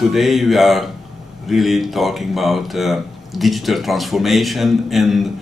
today we are really talking about uh, digital transformation and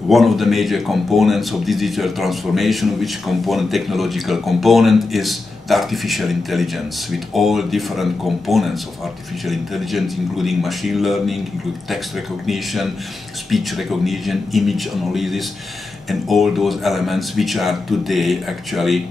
one of the major components of this digital transformation, which component, technological component, is the artificial intelligence with all different components of artificial intelligence, including machine learning, including text recognition, speech recognition, image analysis, and all those elements which are today actually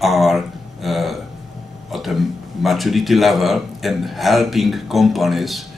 are uh, at a maturity level and helping companies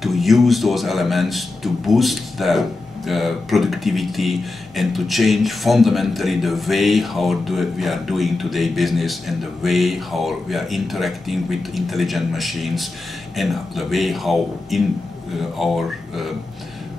to use those elements to boost the uh, productivity and to change fundamentally the way how we are doing today business and the way how we are interacting with intelligent machines and the way how in uh, our uh,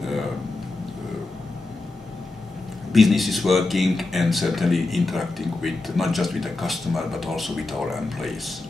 uh business is working and certainly interacting with not just with the customer but also with our employees.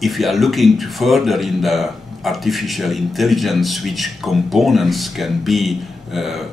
If you are looking further in the artificial intelligence, which components can be uh,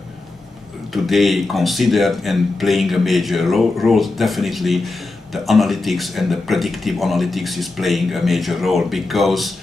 today considered and playing a major role, definitely the analytics and the predictive analytics is playing a major role because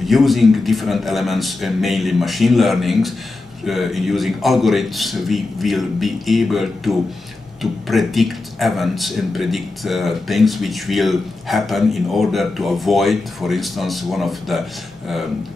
using different elements and mainly machine learnings uh, using algorithms, we will be able to to predict events and predict uh, things which will happen in order to avoid, for instance, one of the um,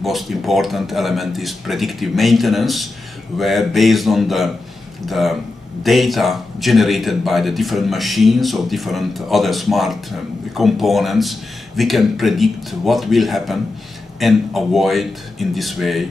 most important element is predictive maintenance, where based on the, the data generated by the different machines or different other smart um, components, we can predict what will happen and avoid in this way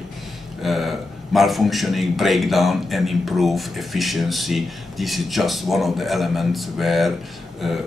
uh, malfunctioning, breakdown, and improve efficiency. This is just one of the elements where uh,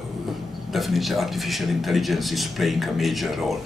definitely artificial intelligence is playing a major role.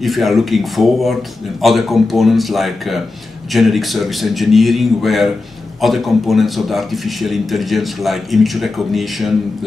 If you are looking forward, in other components like uh, generic service engineering, where other components of the artificial intelligence like image recognition,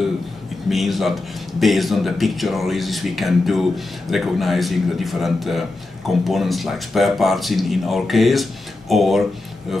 it means that based on the picture analysis we can do recognizing the different uh, components like spare parts in, in our case, or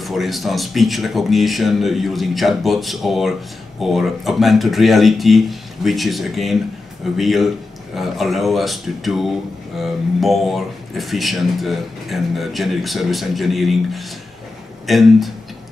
for instance, speech recognition using chatbots or, or augmented reality, which is again will uh, allow us to do uh, more efficient and generic service engineering. And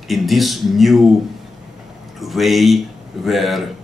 in this new way where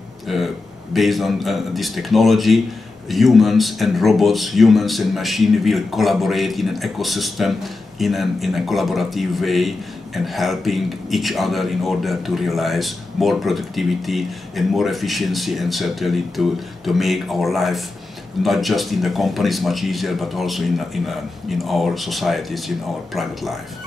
based on uh, this technology, humans and robots, humans and machine will collaborate in an ecosystem in, an, in a collaborative way and helping each other in order to realize more productivity and more efficiency and certainly to, to make our life not just in the companies much easier but also in, in, a, in our societies, in our private life.